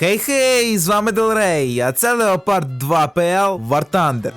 Хей-хей, з вами Делрей, а це Леопард 2 PL War Thunder.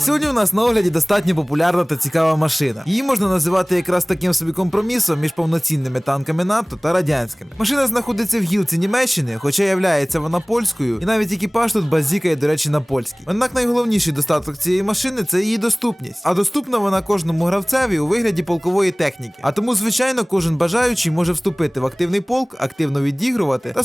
Сьогодні у нас на огляді достатньо популярна та цікава машина. Її можна називати якраз таким собі компромісом між повноцінними танками НАТО та радянськими. Машина знаходиться в гілці Німеччини, хоча являється вона польською, і навіть екіпаж тут базікає, до речі, на польській. Однак найголовніший достаток цієї машини це її доступність. А доступна вона кожному гравцеві у вигляді полкової техніки. А тому, звичайно, кожен бажаючий може вступити в активний полк, активно відігрувати та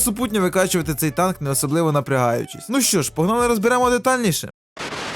супутньо викачувати цей танк, не особливо напрягаючись. Ну що ж, погнали розберемо детальніше.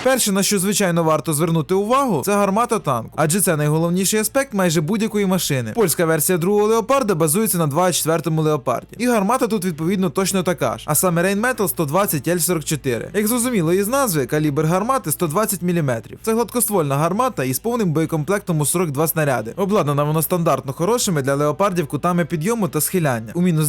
Перше, на що звичайно варто звернути увагу, це гармата танку, адже це найголовніший аспект майже будь-якої машини. Польська версія другого леопарда базується на 24-му леопарді. І гармата тут відповідно точно така ж. А саме Rheinmetall 120 L44. Як зрозуміло із назви, калібр гармати 120 мм. Це гладкоствольна гармата із повним боєкомплектом у 42 снаряди. Обладнана вона стандартно хорошими для леопардів кутами підйому та схиляння у мінус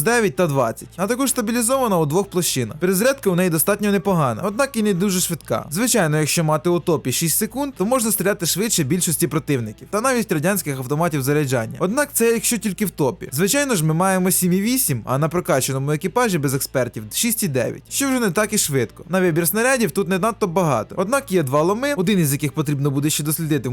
9 та 20. А також стабілізована у двох площинах. Перезарядка у неї достатньо непогана, однак і не дуже швидка. Звичайно, якщо мати у топі 6 секунд, то можна стріляти швидше більшості противників, та навіть радянських автоматів заряджання. Однак це якщо тільки в топі. Звичайно ж, ми маємо 7,8, а на прокачаному екіпажі без експертів 6,9, що вже не так і швидко. На вибір снарядів тут не надто багато. Однак є два ломи, один із яких потрібно буде ще дослідити в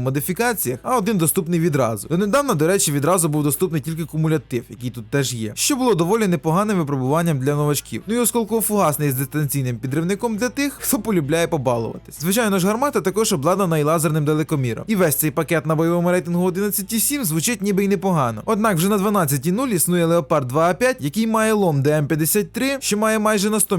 модифікаціях, а один доступний відразу. Донедавна, до речі, відразу був доступний тільки кумулятив, який тут теж є, що було доволі непоганим випробуванням для новачків. Ну і осколково-фугасний з дистанційним підривником для тих, хто полюбляє побалуватись. Ж, гармата також обладнана і лазерним далекоміром. І весь цей пакет на бойовому рейтингу 11,7 звучить ніби й непогано. Однак вже на 12,0 існує Leopard 2A5, який має лом DM53, що має майже на 100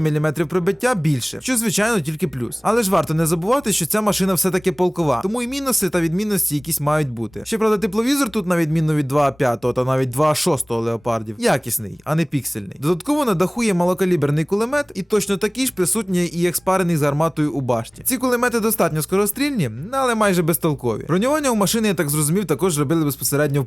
мм пробиття більше, що звичайно тільки плюс. Але ж варто не забувати, що ця машина все-таки полкова, тому і мінуси та відмінності якісь мають бути. Щоправда, тепловізор тут, на відміну від 2.5 та навіть 2.6 леопардів, якісний, а не піксельний. Додатково на даху є малокаліберний кулемет, і точно такий ж присутній і експарений з гарматою у башті. Ці кулемети достатньо скорострільні, але майже безтолкові. Бронювання у машини, я так зрозумів, також робили безпосередньо в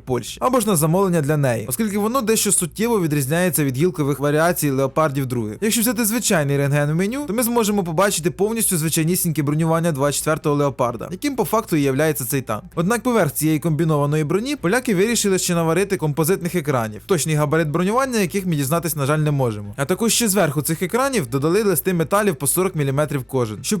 Польщі, або ж на замовлення для неї, оскільки воно дещо суттєво відрізняється від гілкових варіацій леопардів других. Якщо взяти звичайний рентген в меню, то ми зможемо побачити повністю звичайнісіньке бронювання 24-го леопарда, яким по факту і являється цей танк. Однак поверх цієї комбінованої броні поляки вирішили ще наварити композитних екранів, точний габарит бронювання, яких ми дізнатись, на жаль, не можемо. А також ще зверху цих екранів додали листи металів по 40 мм кожен, що в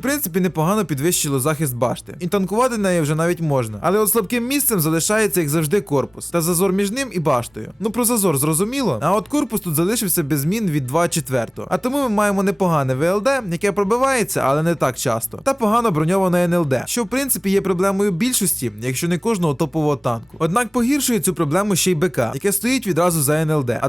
принципі непогано підвищило захист башти. І танкувати нею вже навіть можна. Але от слабким місцем залишається, як завжди, корпус та зазор між ним і баштою. Ну про зазор зрозуміло. А от корпус тут залишився без змін від 2.4. А тому ми маємо непогане ВЛД, яке пробивається, але не так часто. Та погано броньоване НЛД, що в принципі є проблемою більшості, якщо не кожного топового танку. Однак погіршує цю проблему ще й БК, яке стоїть відразу за НЛД, а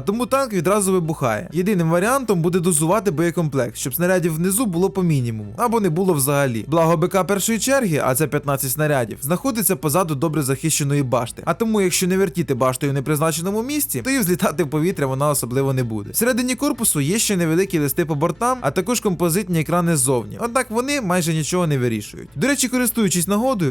тому танк відразу вибухає. Єдиним варіантом буде дозувати боєкомплект, щоб снарядів внизу було по мінімуму, або не було взагалі. Благо БК першої черги, а це 15 снарядів, знаходиться позаду добре захищеної башти. А тому, якщо не вертіти баштою в непризначеному місці, то і взлітати в повітря вона особливо не буде. Всередині корпусу є ще невеликі листи по бортам, а також композитні екрани ззовні. Однак вони майже нічого не вирішують. До речі, користуючись нагодою,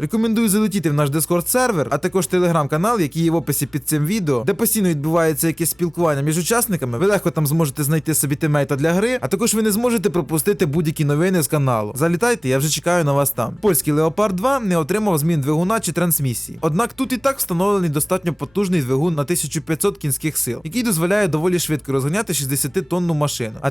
рекомендую залетіти в наш Discord сервер, а також телеграм-канал, який є в описі під цим відео, де постійно відбувається якесь спілкування між учасниками. Ви легко там зможете знайти собі тимейта для гри, а також ви не зможете пропустити будь-які новини з каналу. Залітайте, я вже чекаю на вас там. Польський Leopard 2 не отримав змін двигуна чи трансмісії. Однак тут і так встановлений достатньо потужний двигун на 1500 кінських сил, який дозволяє доволі швидко розганяти 60-тонну машину. А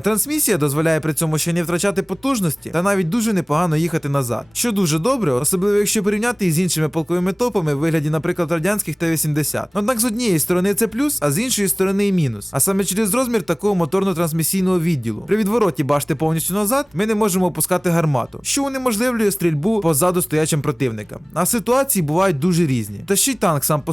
трансмісія дозволяє при цьому ще не втрачати потужності та навіть дуже непогано їхати назад. Що дуже добре, особливо якщо порівняти із іншими полковими топами в вигляді, наприклад, радянських Т-80. Однак з однієї сторони це плюс, а з іншої сторони і мінус. А саме через розмір такого моторно-трансмісійного відділу. При відвороті башти повністю назад ми не можемо опускати гармату, що унеможливлює стрільбу позаду стоячим противникам. А ситуації бувають дуже різні. Та ще й танк сам по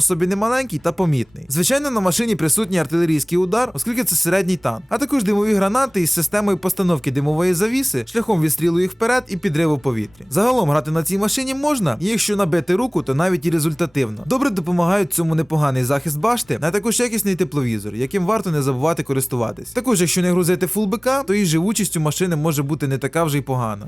собі не маленький та помітний. Звичайно, на машині присутній артилерійський удар, оскільки це середній танк, а також димові гранати із системою постановки димової завіси, шляхом відстрілу їх вперед і підриву в повітрі. Загалом грати на цій машині можна, і якщо набити руку, то навіть і результативно. Добре допомагають цьому непоганий захист башти, а також якісний тепловізор, яким варто не забувати користуватись. Також, якщо не грузити фул БК, то і живучість у машини може бути не така вже й погана,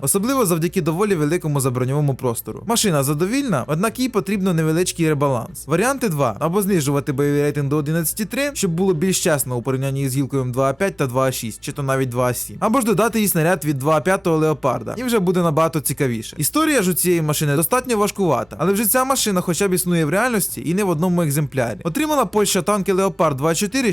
особливо завдяки доволі великому великому заброньовому простору. Машина задовільна, однак їй потрібно невеличкий ребаланс. Варіанти 2. або знижувати бойовий рейтинг до 11.3, щоб було більш чесно у порівнянні з гілкою 2.5 та 2.6, чи то навіть 2.7. Або ж додати їй снаряд від 2.5 леопарда, і вже буде набагато цікавіше. Історія ж у цієї машини достатньо важкувата, але вже ця машина хоча б існує в реальності і не в одному екземплярі. Отримала Польща танки Леопард 2.4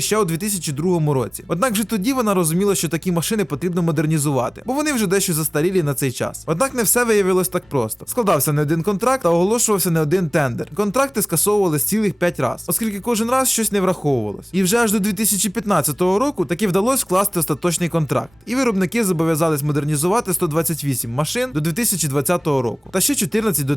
ще у 2002 році. Однак вже тоді вона розуміла, що такі машини потрібно модернізувати, бо вони вже дещо застарілі на цей час. Однак не все виявилось так просто. Складався не один контракт, а оголошувався не один тендер. Контракти скасовувались цілих 5 разів, оскільки кожен раз щось не враховувалось. І вже аж до 2015 року таки вдалося вкласти остаточний контракт. І виробники зобов'язались модернізувати 128 машин до 2020 року, та ще 14 до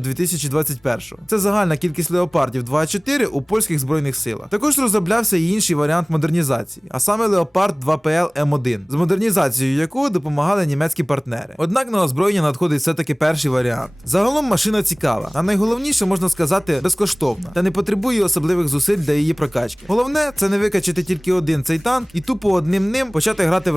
2021. Це загальна кількість леопардів 2.4 у польських збройних силах. Також розроблявся і інший варіант модернізації, а саме Леопард 2PL М1, з модернізацією якого допомагали німецькі партнери. Однак на озброєння надходить все-таки перший варіант. Загалом машина цікава, а найголовніше можна сказати безкоштовна та не потребує особливих зусиль для її прокачки. Головне це не викачати тільки один цей танк і тупо одним ним почати грати в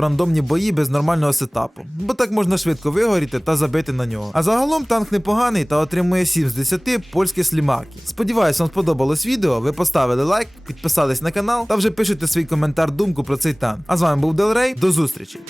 рандомні бої без нормального сетапу, бо так можна швидко вигоріти та забити на нього. А загалом танк непоганий та отримує 7 з 10 польські слімаки. Сподіваюсь, вам сподобалось відео. Ви поставили лайк, підписались на канал та вже пишете свій коментар думку про цей танк. А з вами був Делрей. До зустрічі!